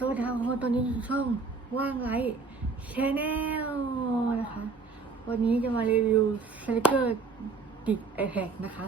สวัสดีครับทุกคนตอนนี้อยู่ช่องว่างไลท์ชแนลนะคะ วันนี้จะมารีวิวสติกเกอร์ติดไอแพดนะคะ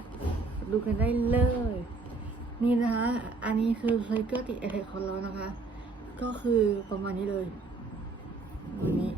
ดูกันได้เลย นี่นะคะ อันนี้คือสติกเกอร์ติดไอแพดของเรานะคะ ก็คือประมาณนี้เลยวันนี้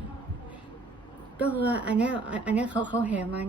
ก็คืออันนี้อันนี้เขาเขาแห่มัน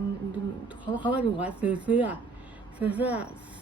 เขาเขาว่าอยู่ว่าซื้อเสื้อเสื้อเ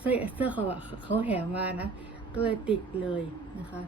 สื้อเสื้อเขาอะเขาแห่มานะ ก็เลยติดเลยนะคะ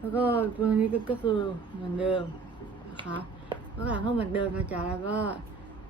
แล้วก็ตัวนี้ก็คือเหมือนเดิมนะคะแล้วหลังก็เหมือนเดิมนะจ๊ะแล้วก็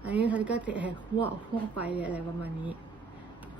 อันนี้ทันก็จะแหกพวกพวกไปอะไรประมาณนี้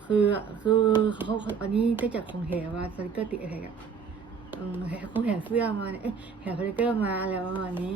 คือคือเขาอันนี้ได้จากของแห่มาทันก็ติแหกอะแหกเขาแห่เสื้อมาเนี่ยเอ๊ะแห่สติเกอร์มาอะไรประมาณนี้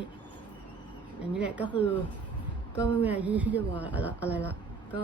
อย่างนี้แหละก็คือ ก็ไม่มีอะไรที่ที่จะบอกอะไรอะไรละก็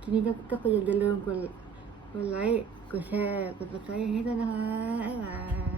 ทีนี้ก็ก็ออย่าลืมกดกดไลค์กดแชร์กดติดตามให้ด้วยนะคะบ๊ายบาย